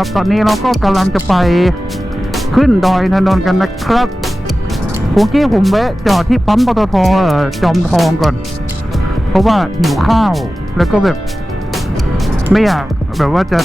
เอาละครับ ตอนนี้เราก็กำลังจะไปขึ้นดอยถนนกันนะครับเมื่อกี้ผมแวะจอดที่ปั๊มปตทจอมทองก่อน เพราะว่าหิวข้าวแล้วก็แบบ ไม่อยากแบบว่าจะ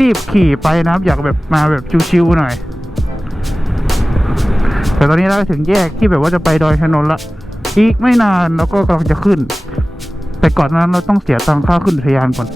รีบๆขี่ไปนะครับ อยากแบบมาแบบชิวๆหน่อย แต่ตอนนี้เราถึงแยกที่แบบว่าจะไปดอยถนนละ อีกไม่นานเราก็กำลังจะขึ้น แต่ก่อนนั้นเราต้องเสียตังค่าขึ้นทยานก่อน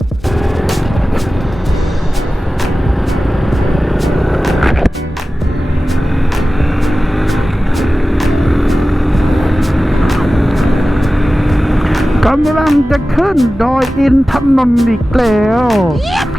งจะขึ้นดอยอินทนนท์อีกแล้ว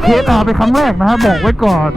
เคสอาเป็นครั้งแรกนะฮะบอกไว้ก่อน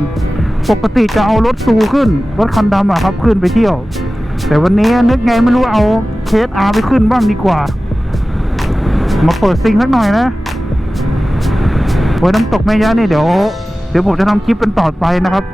ปกติจะเอารถซูขึ้น รถคันดำอะครับขึ้นไปเที่ยว แต่วันนี้นึกไงไม่รู้เอาเคสอาไปขึ้นบ้างดีกว่า มาเปิดซิงสักหน่อยนะโอ้ยน้ำตกแม่ย่านี่เดี๋ยวเดี๋ยวผมจะทำคลิปเป็นต่อไปนะครับ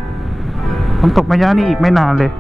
น้ำตกแม่ย่านี่อีกไม่นานเลย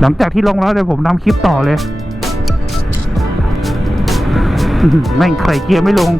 หลังจากที่ลงแล้วเดี๋ยวผมทำคลิปต่อเลย แม่งไข่เกียร์ไม่ลง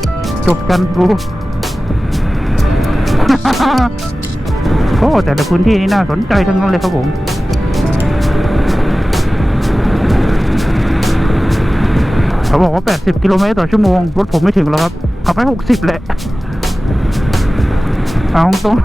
จบกันกูโอ้แต่ละพื้นที่นี่น่าสนใจทั้งนั้นเลยครับผมเขาบอกว่า 80 กิโลเมตรต่อชั่วโมง รถผมไม่ถึงแล้วครับ ขับไป 60 แหละ เอาตรง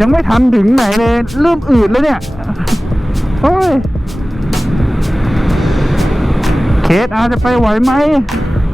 ยังไม่ทันถึงไหนเลย เริ่มอืดแล้วเนี่ย โอ้ยเคสอาจจะไปไหวไหม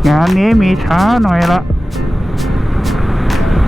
งานนี้มีช้าหน่อยละ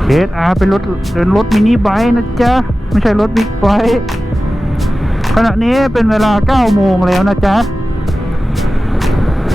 เคสอาเป็นรถเป็นรถมินิไบค์นะจ๊ะ ไม่ใช่รถบิ๊กไบค์ขณะนี้เป็นเวลา9โมงแล้วนะจ๊ะ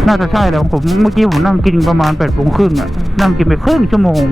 น่าจะใช่แล้วผมเมื่อกี้ผมนั่งกินประมาณ8โมงครึ่งอะนั่งกินไปครึ่งชั่วโมง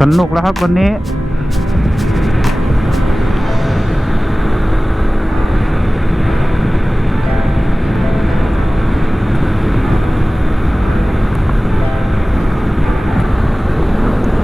สนุกแล้วครับวันนี้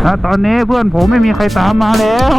นะตอนนี้เพื่อนผมไม่มีใครตามมาแล้ว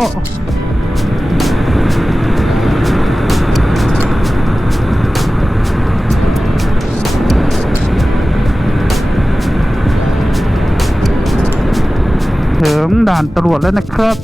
ถึงด่านตรวจแล้วนะครับ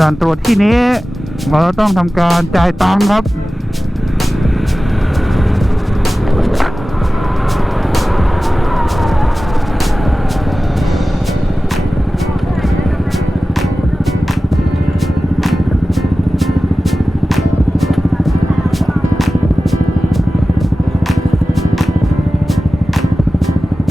ด่านตรวจที่นี้ เราต้องทำการจ่ายตังค์ครับ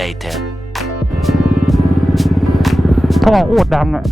later. ท่อโคตรดังอะ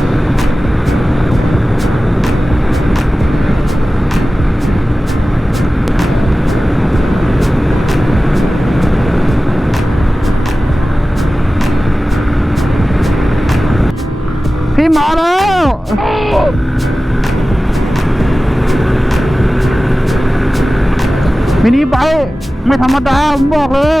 นิไบค์ไม่ธรรมดา ผมบอกเลย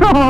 โอ้โห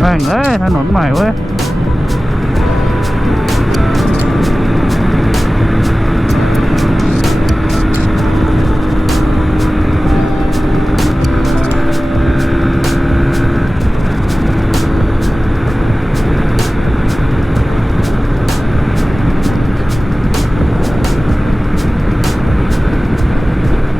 แม่งเอ้ยถนนใหม่เว้ย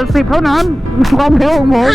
หกสิบเจ็ดสิบเท่านั้น ความเร็วของผม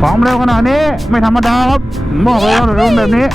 ความเร็วขนาดนี้ไม่ธรรมดาครับผมบอกเลยว่าเร็วแบบนี้นี่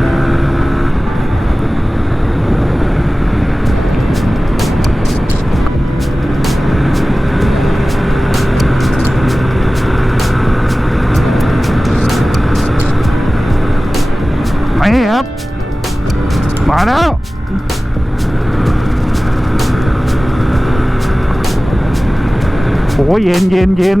อ้ยเย็นเย็นเย็น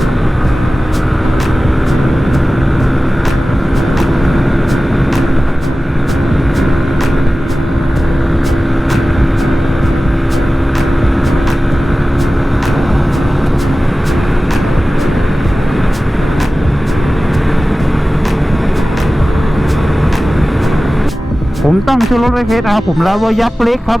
ผมตั้งชื่อรถไว้เคสอาผมแล้วว่ายักษ์เล็กครับ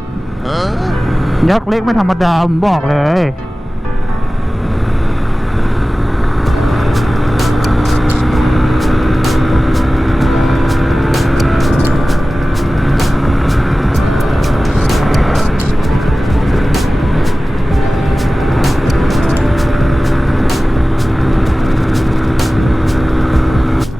ยักษ์เล็กไม่ธรรมดาผมบอกเลย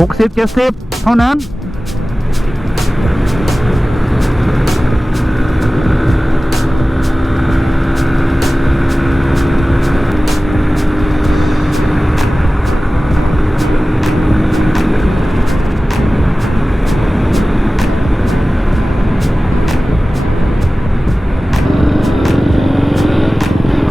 หกสิบเจ็ดสิบเท่านั้น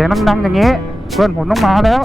สียงดังๆอย่างนี้ เพื่อนผมต้องมาแล้ว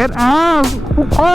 เคสอาลูกพ่อ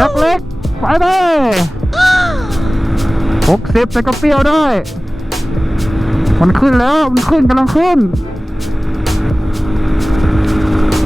ยักษ์เล็กไปเลยหกสิบแต่ก็เปรี้ยวได้มันขึ้นแล้ว มันขึ้นกำลังขึ้น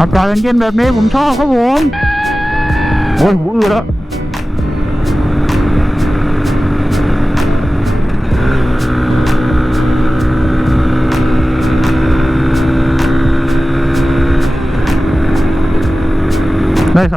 อากาศเย็นๆแบบนี้ผมชอบครับผม โอ้ยหูอื้อแล้ว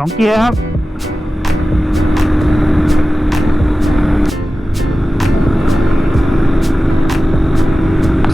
ได้สองเกียร์ครับ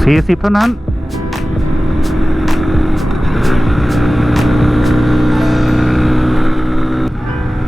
สี่สิบเท่านั้น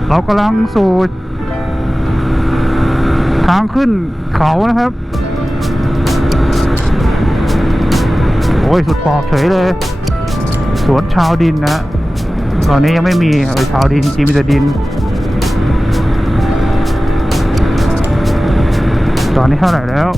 เรากำลังสู่ทางขึ้นเขานะครับ โอ้ย สุดปอบเฉยเลย สวนชาวดินนะ ตอนนี้ยังไม่มีเออชาวดินจริงมีแต่ดิน ตอนนี้เท่าไหร่แล้ว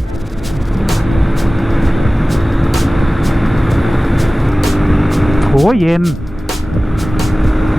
โหเย็น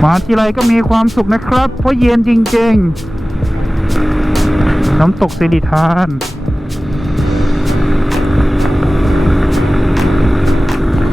มาทีไรก็มีความสุขนะครับ เพราะเย็นจริงๆ น้ำตกสิริทาน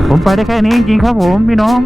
ผมไปได้แค่นี้จริงๆครับผม พี่น้อง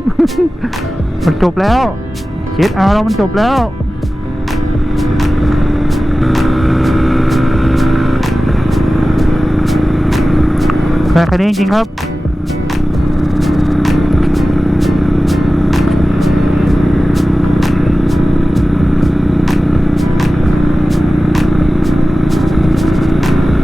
มันจบแล้วเช็ดอาเรามันจบแล้วแต่แค่นี้จริงครับ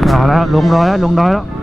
เอาแล้วลงร้อยแล้วลงร้อยแล้ว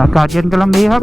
อากาศเย็นกำลังดีครับ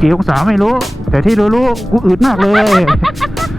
กี่องศาไม่รู้ แต่ที่รู้ๆกูอืดมากเลย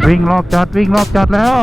วิ่งรอบจัดวิ่งรอบจัดแล้ว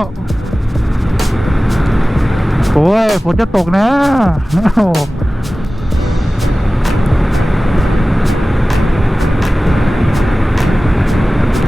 โอ้ยฝนจะตกนะ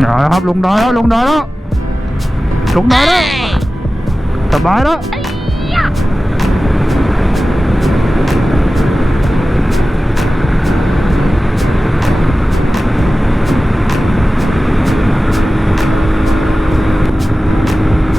เอาละครับลงดอยแล้วลงดอยแล้วลงดอยแล้วสบายแล้ว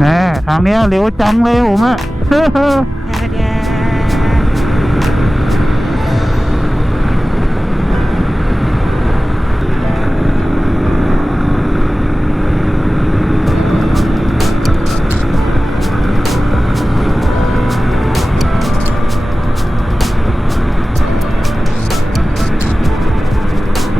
แน่ ทางเนี้ยเร็วจังเลยผมอะ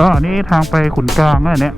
ก็นี่ทางไปขุนกลางนั่นเนี่ย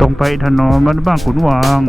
ตรงไปถนนมันบ้านขุนวาง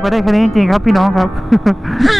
ไปได้แค่นี้จริงๆครับพี่น้องครับ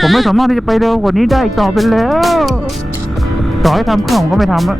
ผมไม่สามารถที่จะไปเร็วกว่านี้ได้อีกต่อไปแล้วต่อให้ทำเครื่องผมก็ไม่ทำละ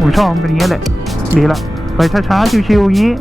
ผมชอบมันเป็นอย่างนี้แหละ ดีละ ไปช้าๆ ชิวๆอย่างนี้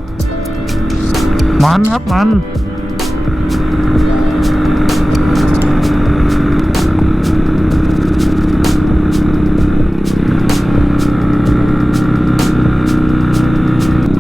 มันครับมัน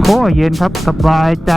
โคเย็นครับ สบายใจ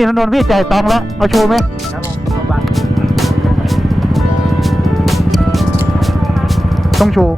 ดินนนพี่จ่ายตองแล้วมาโชว์ไหมครับผมต้องโชว์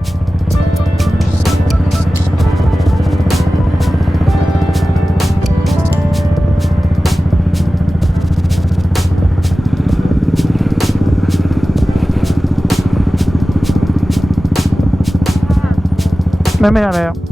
ไม่ไม่อะไรครั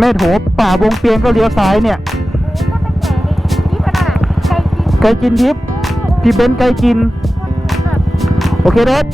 แม่โถป่าวงเปียงก็เลี้ยวซ้ายเนี่ยไก่กินทิพย์พี่เบนซ์ไก่กิน โอเคเด็ด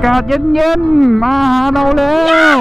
ากาศเย็นๆ มาหาเราแล้ว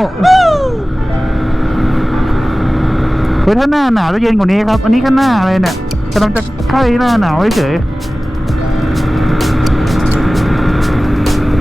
เฮ้ยถ้าหน้าหนาวจะเย็นกว่านี้ครับ อันนี้แค่หน้าอะไรเนี่ยกำลังจะใกล้หน้าหนาวเฉยๆ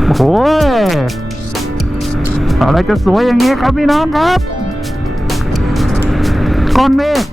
โอ้โหอะไรจะสวยอย่างนี้ครับพี่น้องครับ ก้อนเมฆ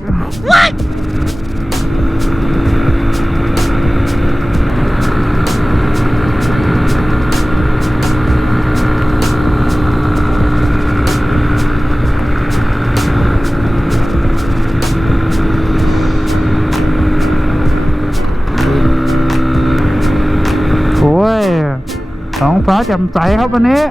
ฟ้าแจ่มใสครับวันนี้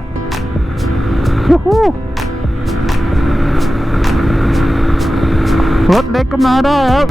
ยูฮูรถเล็กก็มาได้ครับ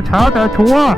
ช้าเช้าแต่ชัวร์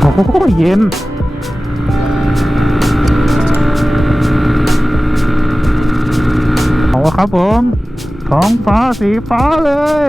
โอ้โหเย็นเอาครับผมท้องฟ้าสีฟ้าเลย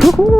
ฮู้ฮู้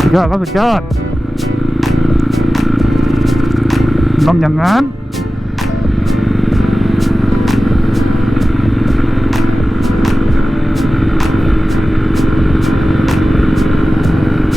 สุดยอดครับสุดยอด ต้องอย่างนั้น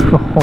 โอ้โห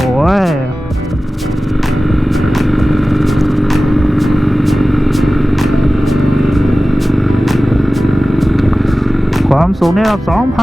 ความสูงในระดับ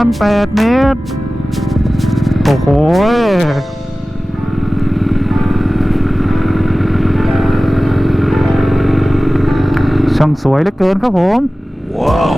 2,008 เมตร โอ้โห ช่างสวยเหลือเกินครับผม Wow.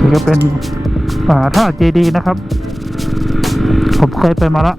นี่ก็เป็นอ่าท่าเจดีนะครับ ผมเคยไปมาละ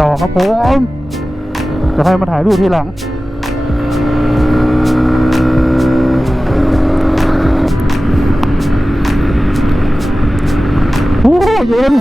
ต่อครับผมจะให้มาถ่ายรูปทีหลัง โอ้เย็น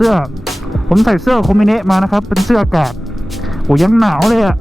เสื้อ ผมใส่เสื้อโคมิเนะมานะครับ เป็นเสื้ออากาศโอ้ยังหนาวเลยอะ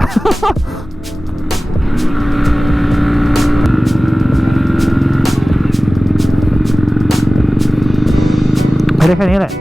ไปได้แค่นี้แหละ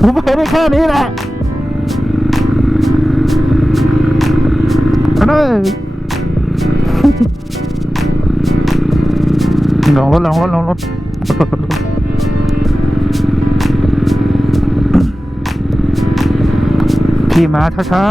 ผมไปได้แค่นี้แหละ ลองรถลองรถลองรถขี่มาช้า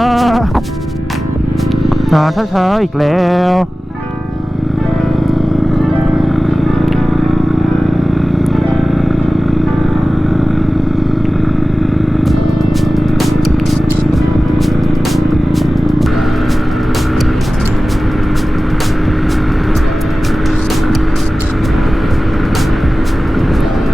ๆมาช้าๆอีกแล้ว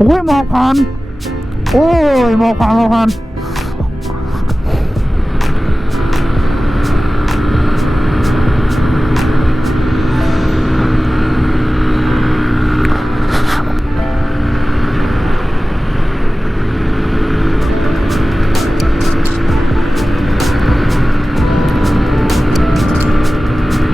โอ้ยหมอกผ่านโอ้ยหมอกผ่านหมอกผ่านถึงแล้วโอ้เขาสร้างอะไรวะเนี่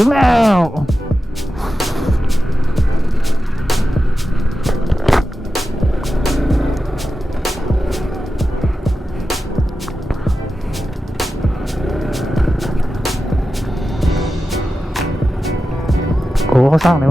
ยสุดย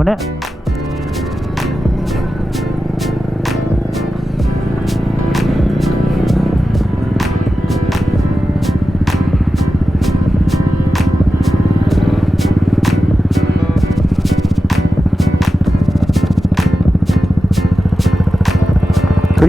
อด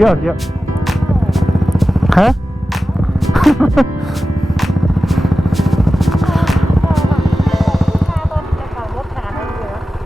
สุดยอดฮะ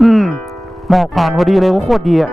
อืมหมอกผ่านพอดีเลยก็โคตรดีอะ